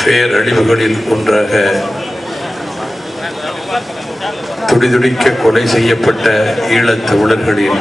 பேரழிவுகளில் ஒன்றாக துடிதுடிக்க கொலை செய்யப்பட்ட ஈழத்தமிழர்களின்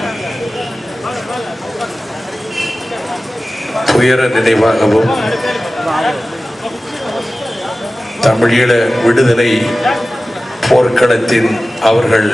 துயர நினைவாகவும் தமிழீழ விடுதலை போர்க்களத்தின் அவர்கள்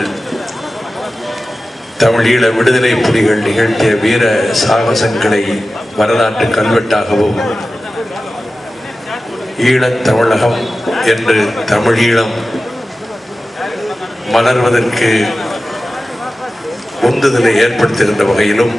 தமிழீழ விடுதலை புலிகள் நிகழ்த்திய வீர சாகசங்களை வரலாற்று கல்வெட்டாகவும் ஈழத் தமிழகம் என்று தமிழீழம் மலர்வதற்கு உந்துதலை ஏற்படுத்துகின்ற வகையிலும்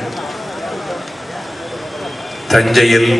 தஞ்சையில்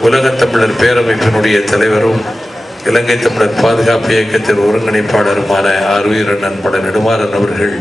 உலகத் தமிழர் பேரமைப்பினுடைய தலைவரும் இலங்கை தமிழர் பாதுகாப்பு இயக்கத்தின் ஒருங்கிணைப்பாளருமான ஆர்வீரன் பட நெடுமாறன் அவர்கள்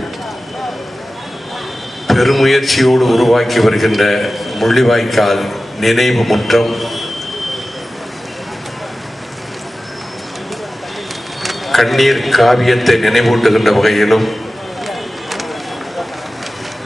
பெருமுயற்சியோடு உருவாக்கி வருகின்ற முள்ளிவாய்க்கால் நினைவு முற்றம் கண்ணீர் காவியத்தை நினைவூட்டுகின்ற வகையிலும்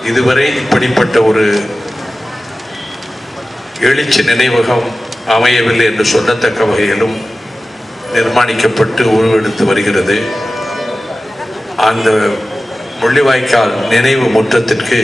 இதுவரை இப்படிப்பட்ட ஒரு எழுச்சி நினைவகம் அமையவில்லை என்று சொல்லத்தக்க வகையிலும் நிர்மாணிக்கப்பட்டு உருவெடுத்து வருகிறது. அந்த முள்ளிவாய்க்கால் நினைவு முற்றத்திற்கு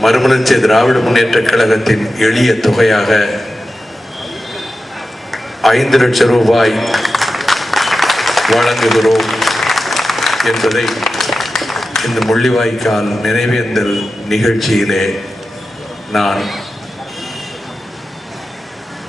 மறுமலர்ச்சி திராவிட முன்னேற்ற கழகத்தின் எளிய தொகையாக ஐந்து லட்சம் ரூபாய் வழங்குகிறோம் என்பதை இந்த முள்ளிவாய்க்கால் நினைவேந்தல் நிகழ்ச்சியிலே நான்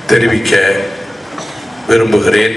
தெரிவிக்க விரும்புகிறேன்.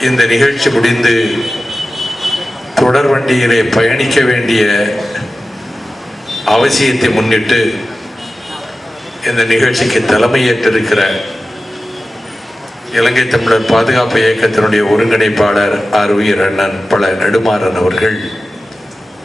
இந்த நிகழ்ச்சி முடிந்து தொடர் வண்டியிலே பயணிக்க வேண்டிய அவசியத்தை முன்னிட்டு இந்த நிகழ்ச்சிக்கு தலைமையேற்றிருக்கிற இலங்கை தமிழர் பாதுகாப்பு இயக்கத்தினுடைய ஒருங்கிணைப்பாளர் ஆர் அண்ணன் பல நெடுமாறன் அவர்கள்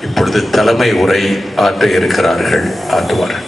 இப்பொழுது தலைமை உரை ஆற்ற இருக்கிறார்கள். ஆற்றுவார்கள்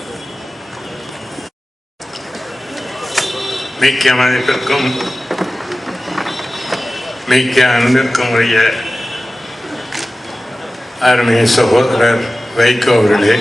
மிக்க மதிப்பிற்கும் மிக்க அன்பிற்கும் உரிய அருமை சகோதரர் வைகோ அவர்களே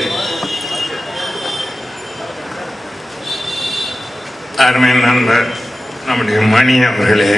அருமை நண்பர் நம்முடைய மணி அவர்களே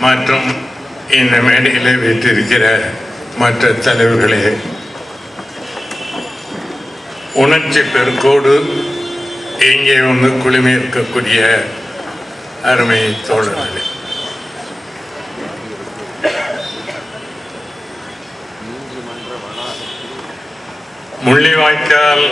மற்றும் இந்த மேடையில் வீட்டிருக்கிற மற்ற தலைவர்களே உணர்ச்சி பெருக்கோடு இங்கே வந்து குழுமி இருக்கக்கூடிய அருமை தோழர்களே. முள்ளிவாய்க்கால்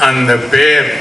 அந்த பேர்.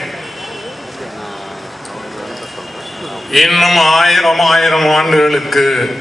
இன்னும் ஆயிரம் ஆயிரம் ஆண்டுகளுக்கு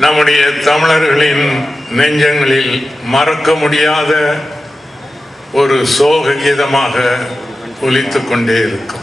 நம்முடைய தமிழர்களின் நெஞ்சங்களில் மறக்க முடியாத ஒரு சோக கீதமாக ஒலித்துக் கொண்டே இருக்கும்.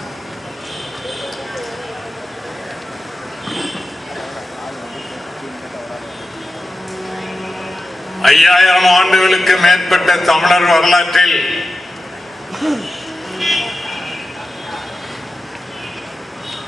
ஐயாயிரம் ஆண்டுகளுக்கு மேற்பட்ட தமிழர் வரலாற்றில்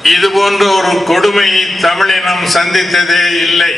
இது போன்ற ஒரு கொடுமை தமிழினம் சந்தித்ததே இல்லை.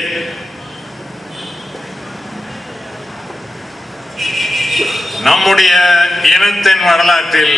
நம்முடைய இனத்தின் வரலாற்றில்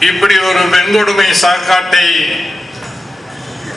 இப்படி ஒரு வெண்கொடுமை சாக்காட்டை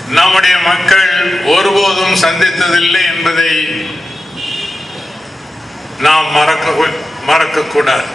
நம்முடைய மக்கள் ஒருபோதும் சந்தித்ததில்லை என்பதை நாம் மறக்க மறக்கக்கூடாது.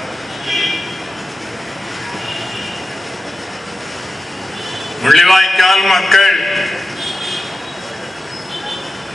முள்ளிவாய்க்கால் மக்கள்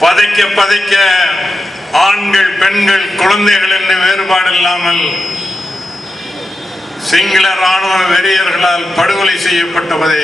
பதைக்க பதைக்க ஆண்கள் பெண்கள் குழந்தைகள் என்று வேறுபாடு இல்லாமல் சிங்கள ராணுவ வெறியர்களால் படுகொலை செய்யப்பட்டதை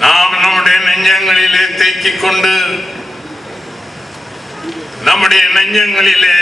நாம் நம்முடைய நெஞ்சங்களிலே தேக்கிக் கொண்டு நம்முடைய நெஞ்சங்களிலே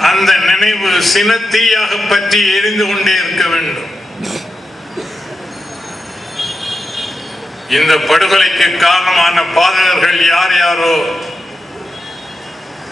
அந்த நினைவு சினத்தீயாக பற்றி எரிந்து கொண்டே இருக்க வேண்டும். இந்த படுகொலைக்கு காரணமான பாதகர்கள் யார் யாரோ?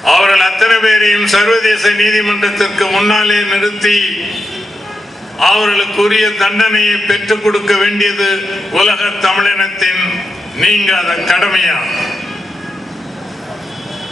அவர்கள் அத்தனை பேரையும் சர்வதேச நீதிமன்றத்திற்கு முன்னாலே நிறுத்தி அவர்களுக்குரிய தண்டனையை பெற்றுக் கொடுக்க வேண்டியது உலக தமிழினத்தின் நீங்காத கடமையா?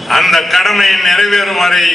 அந்த கடமை நிறைவேறும் வரை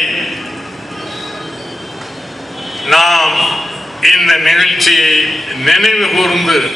நாம் இந்த நிகழ்ச்சியை நினைவு கூர்ந்து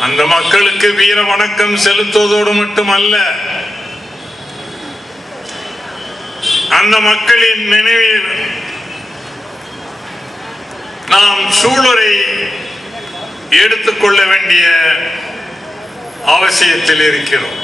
அந்த மக்களுக்கு வீர வணக்கம் செலுத்துவதோடு மட்டுமல்ல அந்த மக்களின் நினைவில் நாம் சூழலை எடுத்துக்கொள்ள வேண்டிய அவசியத்தில் இருக்கிறோம்.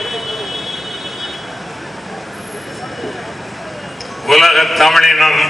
உலக தமிழினம்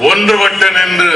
ஒன்றுபட்டு நின்று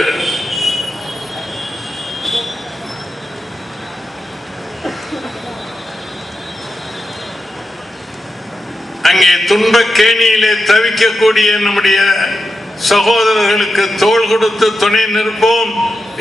அங்கே துன்பக் கேணியிலே தவிக்கக்கூடிய நம்முடைய சகோதரர்களுக்கு தோள் கொடுத்து துணை நிற்போம்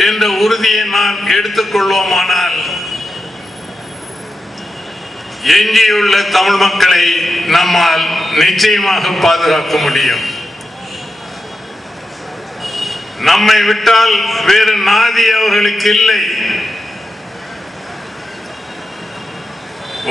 என்ற உறுதியை நான் எடுத்துக்கொள்வோமானால் எஞ்சியுள்ள தமிழ் மக்களை நம்மால் நிச்சயமாக பாதுகாக்க முடியும். நம்மை விட்டால் வேறு நாதி அவர்களுக்கு இல்லை.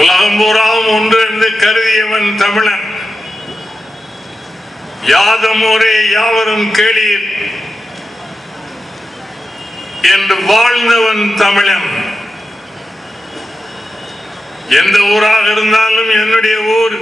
உலகம் பூராவும் ஒன்று என்று கருதியவன் தமிழன். யாதமோரே ஒரே யாவரும் கேளீர். என்று வாழ்ந்தவன் தமிழன். எந்த ஊராக இருந்தாலும் என்னுடைய ஊர்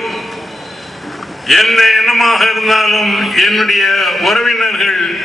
எந்த இனமாக இருந்தாலும் என்னுடைய உறவினர்கள்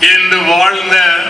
என்று வாழ்ந்த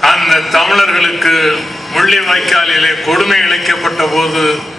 அந்த தமிழர்களுக்கு முள்ளிவாய்க்காலிலே கொடுமை இழைக்கப்பட்ட போது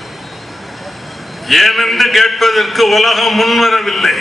ஏனென்று கேட்பதற்கு உலகம் முன்வரவில்லை.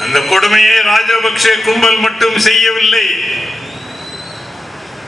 அந்த கொடுமையை ராஜபக்சே கும்பல் மட்டும் செய்யவில்லை.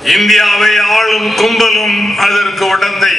இந்தியாவை ஆளும் கும்பலும் அதற்கு உடந்தை.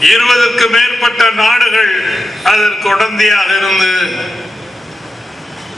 இருபதுக்கு மேற்பட்ட நாடுகள் அதற்கு உடந்தையாக இருந்து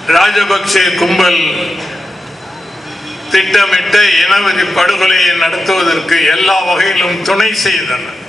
ராஜபக்சே கும்பல் திட்டமிட்ட இனவெறி படுகொலையை நடத்துவதற்கு எல்லா வகையிலும் துணை செய்தனர்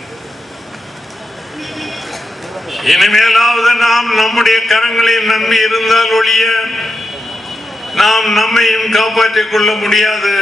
இனிமேலாவது நாம் நம்முடைய கரங்களை நம்பி இருந்தால் ஒழிய நாம் நம்மையும் காப்பாற்றிக் கொள்ள முடியாது.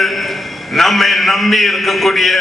நம்மை நம்பி இருக்கக்கூடிய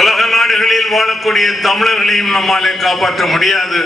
உலக நாடுகளில் வாழக்கூடிய தமிழர்களையும் நம்மாலே காப்பாற்ற முடியாது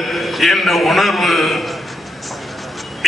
என்ற உணர்வு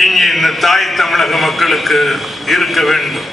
இங்கே இந்த தாய் தமிழக மக்களுக்கு இருக்க வேண்டும்.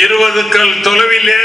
இருபது கல் தொலைவிலே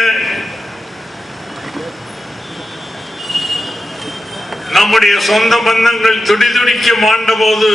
நம்முடைய சொந்த பந்தங்கள் துடிதுடிக்க மாண்டபோது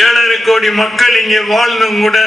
ஏழரை கோடி மக்கள் இங்கே வாழ்ந்தும் கூட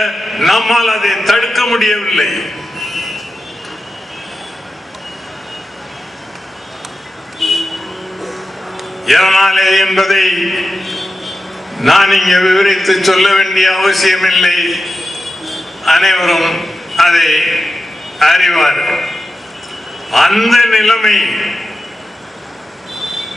நம்மால் அதை தடுக்க முடியவில்லை. எதனாலே என்பதை நான் இங்கே விவரித்து சொல்ல வேண்டிய அவசியமில்லை. அனைவரும் அதை அறிவார்கள் அந்த நிலைமை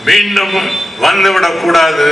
மீண்டும் வந்துவிடக்கூடாது.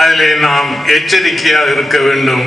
அதிலே நாம் எச்சரிக்கையாக இருக்க வேண்டும்.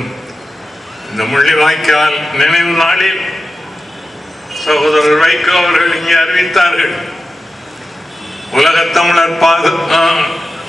இந்த முள்ளிவாய்க்கால் நினைவு நாளில் சகோதரர் வைகோ அவர்கள் இங்கே அறிவித்தார்கள். உலகத்தமிழர் பாது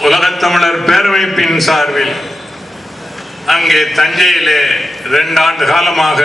உலகத்தமிழர் பேரமைப்பின் சார்பில் அங்கே தஞ்சையிலே ரெண்டு ஆண்டு காலமாக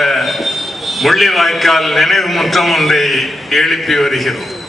முள்ளிவாய்க்கால் நினைவு முற்றம் ஒன்றை எழுப்பி வருகிறோம்.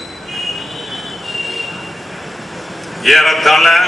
ஏறத்தாழ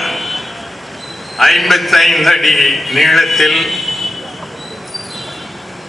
ஐம்பத்தைந்து அடி நீளத்தில்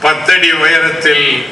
பத்தடி உயரத்தில்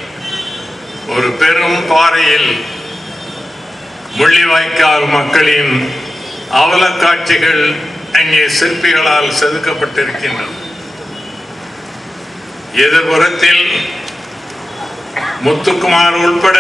ஒரு பெரும் பாறையில் முள்ளிவாய்க்கால் மக்களின் அவலக் காட்சிகள் அங்கே சிற்பிகளால் செதுக்கப்பட்டிருக்கின்றன. எதிர்புறத்தில் முத்துக்குமார் உள்பட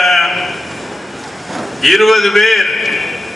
இருபது பேர்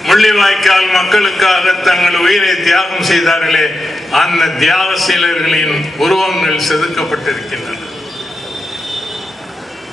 முள்ளிவாய்க்கால் மக்களுக்காக தங்கள் உயிரை தியாகம் செய்தார்களே அந்த தியாக சீலர்களின் உருவங்கள் செதுக்கப்பட்டிருக்கின்றன.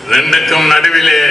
ரெண்டுக்கும் நடுவிலே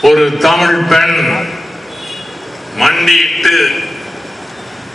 ஒரு தமிழ் பெண் மண்டியிட்டு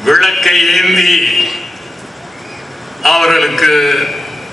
விளக்கை ஏந்தி அவர்களுக்கு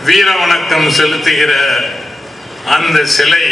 வீர வணக்கம் செலுத்துகிற அந்த சிலை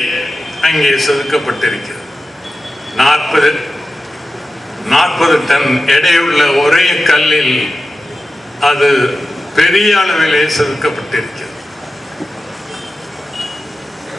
அங்கே செதுக்கப்பட்டிருக்கிறது. நாற்பது நாற்பது டன் எடையுள்ள ஒரே கல்லில் அது பெரிய அளவிலே செதுக்கப்பட்டிருக்கிறது.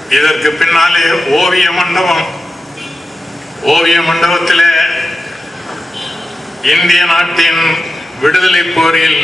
இதற்கு பின்னாலே ஓவிய மண்டபம். ஓவிய மண்டபத்திலே இந்திய நாட்டின் விடுதலை போரில்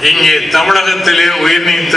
இங்கே தமிழகத்திலே உயிர் நீத்த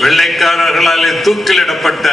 வெள்ளைக்காரர்களாலே தூக்கிலிடப்பட்ட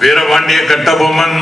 வீரபாண்டிய கட்டபொம்மன்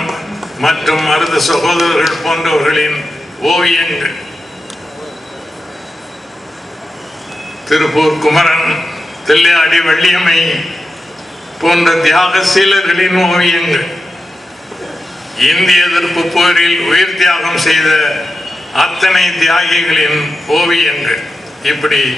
மற்றும் மருது சகோதரர்கள் போன்றவர்களின் ஓவியங்கள் திருப்பூர் குமரன் தில்லையாடி வள்ளியம்மை போன்ற தியாக சீலர்களின் ஓவியங்கள். இந்திய எதிர்ப்பு போரில் உயிர் தியாகம் செய்த அத்தனை தியாகிகளின் ஓவியங்கள். இப்படி.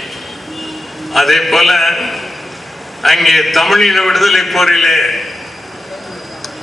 அதே போல அங்கே தமிழீழ விடுதலை போரிலே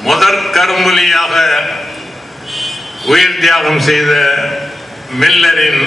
முதற் கரும்புலியாக உயிர் தியாகம் செய்த மில்லரின்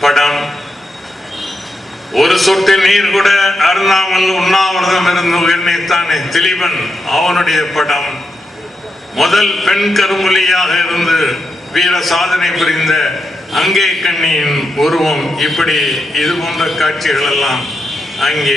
படம். ஒரு சொட்டு நீர் கூட அருந்தாமல் உண்ணாவிரதம் இருந்து உயிர் நீத்தானே திலீபன் அவனுடைய படம். முதல் பெண் கரும்புலியாக இருந்து வீர சாதனை புரிந்த அங்கே கண்ணியின் உருவம் இப்படி இது போன்ற காட்சிகள் எல்லாம் அங்கே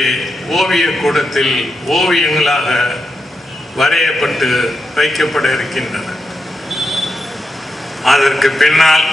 ஓவிய கூடத்தில் ஓவியங்களாக வரையப்பட்டு வைக்கப்பட இருக்கின்றன. அதற்கு பின்னால்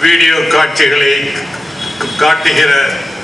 வீடியோ காட்சிகளை காட்டுகிற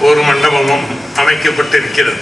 ஒரு மண்டபமும் அமைக்கப்பட்டிருக்கிறது.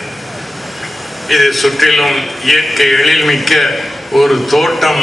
இது சுற்றிலும் இயற்கை எழில்மிக்க ஒரு தோட்டம்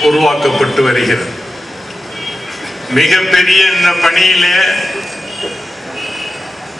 உருவாக்கப்பட்டு வருகிறது. மிகப்பெரிய இந்த பணியிலே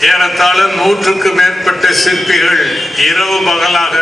ஏறத்தாழ நூற்றுக்கு மேற்பட்ட சிற்பிகள் இரவு பகலாக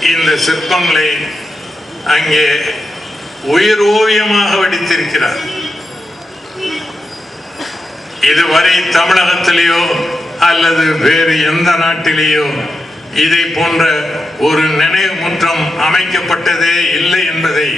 இந்த சிற்பங்களை அங்கே உயிர் ஓவியமாக வடித்திருக்கிறார். இதுவரை தமிழகத்திலேயோ அல்லது வேறு எந்த நாட்டிலேயோ இதை போன்ற ஒரு நினைவு முற்றம் அமைக்கப்பட்டதே இல்லை என்பதை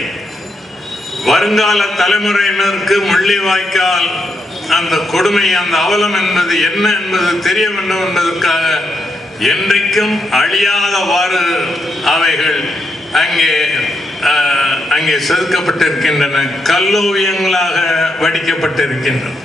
வருங்கால தலைமுறையினருக்கு முள்ளிவாய்க்கால் அந்த கொடுமை அந்த அவலம் என்பது என்ன என்பது தெரிய வேண்டும் என்பதற்காக என்றைக்கும் அழியாதவாறு அவைகள் அங்கே அங்கே செதுக்கப்பட்டிருக்கின்றன. கல்லோவியங்களாக வடிக்கப்பட்டிருக்கின்றன.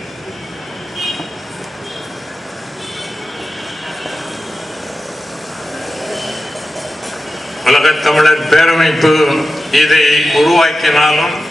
உலகத் தமிழர் பேரமைப்பு இதை உருவாக்கினாலும்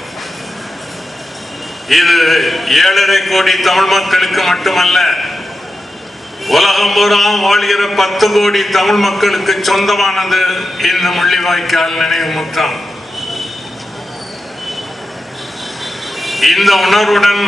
இது ஏழரை கோடி தமிழ் மக்களுக்கு மட்டுமல்ல உலகம் பூரா வாழ்கிற பத்து கோடி தமிழ் மக்களுக்கு சொந்தமானது இந்த முள்ளிவாய்க்கால் நினைவு முற்றம் இந்த உணர்வுடன்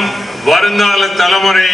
வருங்கால தலைமுறை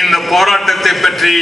இந்த போராட்டத்தை பற்றி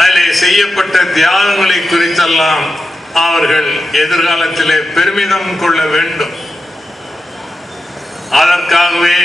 அதிலே செய்யப்பட்ட தியாகங்களை குறித்தெல்லாம் அவர்கள் எதிர்காலத்திலே பெருமிதம் கொள்ள வேண்டும். அதற்காகவே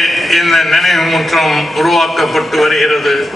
இந்த நினைவு முற்றம் உருவாக்கப்பட்டு வருகிறது.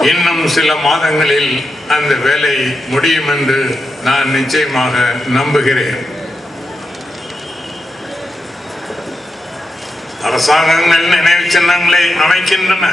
இன்னும் சில மாதங்களில் அந்த வேலை முடியும் என்று நான் நிச்சயமாக நம்புகிறேன். அரசாங்கங்கள் நினைவு சின்னங்களை அமைக்கின்றன.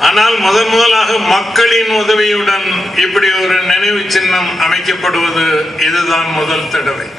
ஆனால் முதன் முதலாக மக்களின் உதவியுடன் இப்படி ஒரு நினைவு சின்னம் அமைக்கப்படுவது இதுதான் முதல் தடவை.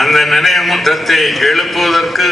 அந்த நினைவு முற்றத்தை எழுப்புவதற்கு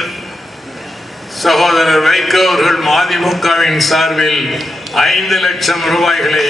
சகோதரர் வைகோ அவர்கள் மதிமுகவின் சார்பில் ஐந்து லட்சம் ரூபாய்களை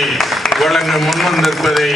வழங்க முன்வந்திருப்பதை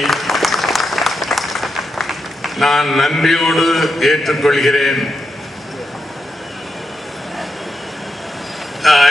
நான் நன்றியோடு ஏற்றுக்கொள்கிறேன்.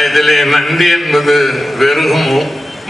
இதிலே நன்றி என்பது வெறும்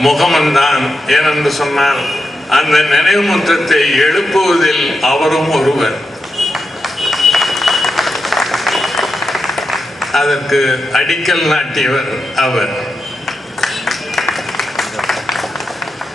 முகமன்தான் ஏனென்று சொன்னால் அந்த நினைவு முற்றத்தை எழுப்புவதில் அவரும் ஒருவர். அதற்கு அடிக்கல் நாட்டியவர் அவர்.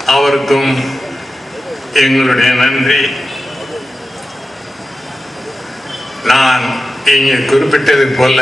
அவருக்கும் எங்களுடைய நன்றி. நான் இங்கே குறிப்பிட்டது போல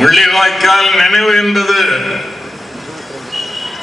முள்ளிவாய்க்கால் நினைவு என்பது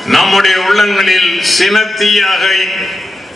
நம்முடைய உள்ளங்களில் சினத்தீயாக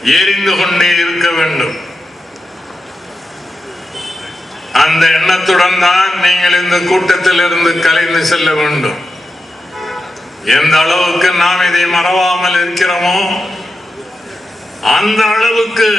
எரிந்து கொண்டே இருக்க வேண்டும். அந்த எண்ணத்துடன் தான் நீங்கள் இந்த கூட்டத்தில் இருந்து கலைந்து செல்ல வேண்டும். எந்த அளவுக்கு நாம் இதை மறவாமல் இருக்கிறோமோ அந்த அளவுக்கு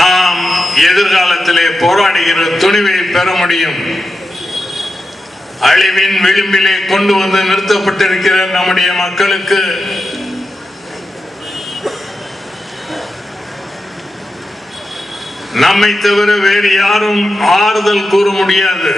நாம் எதிர்காலத்திலே போராடுகிற துணிவை பெற முடியும். அழிவின் விளிம்பிலே கொண்டு வந்து நிறுத்தப்பட்டிருக்கிற நம்முடைய மக்களுக்கு நம்மை தவிர வேறு யாரும் ஆறுதல் கூற முடியாது.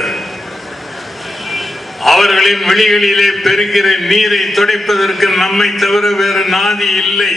அவர்களின் விழிகளிலே பெருகிற நீரை துடைப்பதற்கு நம்மை தவிர வேறு நாதி இல்லை.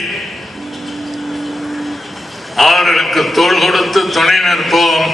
அவர்களுக்கு தோள் கொடுத்து துணை நிற்போம்.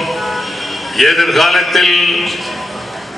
எதிர்காலத்தில்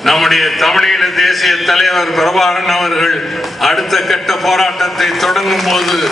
நம்முடைய தமிழீழ தேசிய தலைவர் பிரபாகரன் அவர்கள் அடுத்த கட்ட போராட்டத்தை தொடங்கும் போது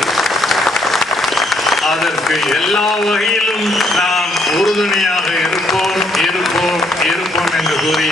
அதற்கு எல்லா வகையிலும் நாம் உறுதுணையாக இருப்போம் இருப்போம் இருப்போம் என்று கூறி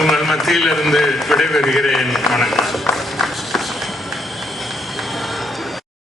உங்கள் மத்தியிலிருந்து விடைபெறுகிறேன். வணக்கம்.